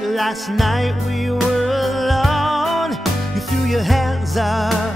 last night we were alone. You threw your hands up,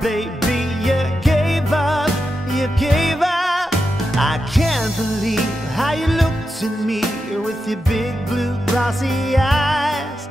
baby, you gave up, you gave up. I can't believe how you looked at me with your big blue glossy eyes,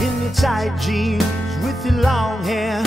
in your tight jeans with your long hair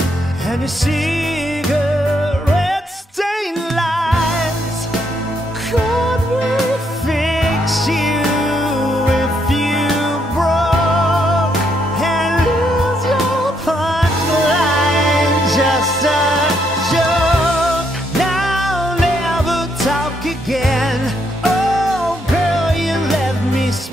and your cigarette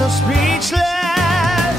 so speechless.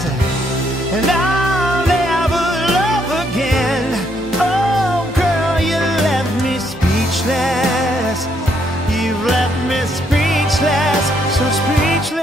And I'll never love again. Oh, girl, you left me speechless. You left me speechless, so speechless.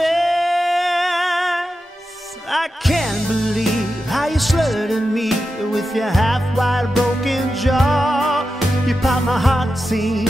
I can't believe how you slurred at me with your half wide broken jaw. You popped my heart seams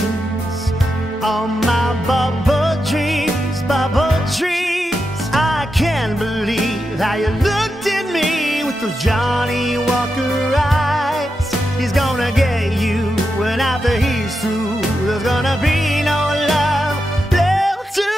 how you looked at me with those Johnny Walker eyes. He's gonna get you when after he's through, there's gonna be no love left to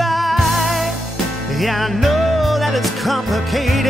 right. Yeah, I know that it's complicated,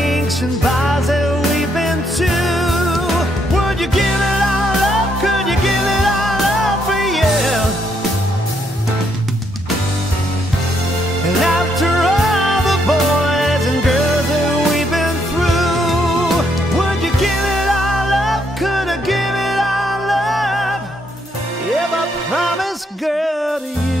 girl, to you.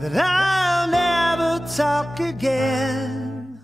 that I'll never talk again.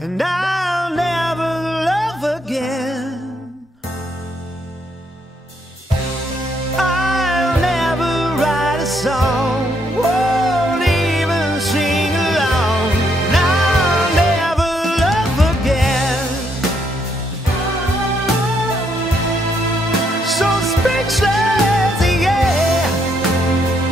And I'll never love again. I'll never write a song,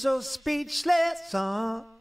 so speechless? Uh.